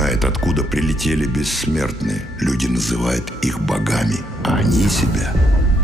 знает, откуда прилетели бессмертные. Люди называют их богами, а они себя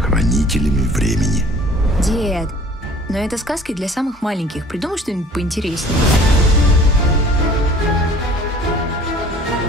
хранителями времени. Дед, но это сказки для самых маленьких. Придумай что-нибудь поинтереснее.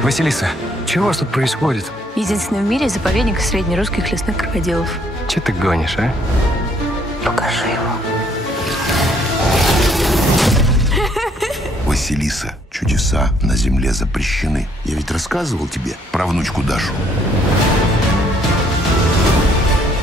Василиса, что у вас тут происходит? Единственный в мире заповедник среднерусских лесных крокодилов. Че ты гонишь, а? Покажи его. Василиса, чудеса на земле запрещены. Я ведь рассказывал тебе про внучку Дашу.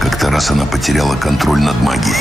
Как-то раз она потеряла контроль над магией.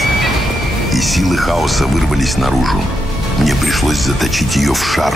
И силы хаоса вырвались наружу. Мне пришлось заточить ее в шар.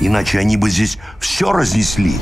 Иначе они бы здесь все разнесли.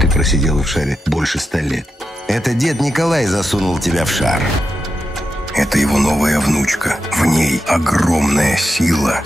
Ты просидела в шаре больше ста лет. Это дед Николай засунул тебя в шар. Это его новая внучка. В ней огромная сила.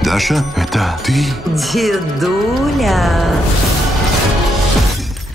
Даша, это ты? Дедуля.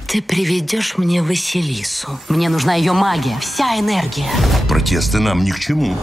Ты приведешь мне Василису. Мне нужна ее магия, вся энергия. Протесты нам ни к чему.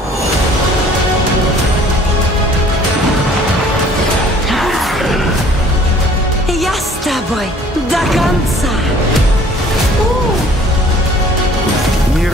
Я с тобой до конца.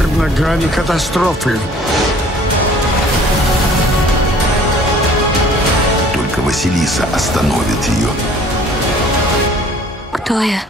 Мир на грани катастрофы. Только Василиса остановит ее. Кто я?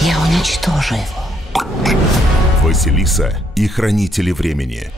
Я уничтожу его. Василиса и Хранители времени.